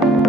Bye.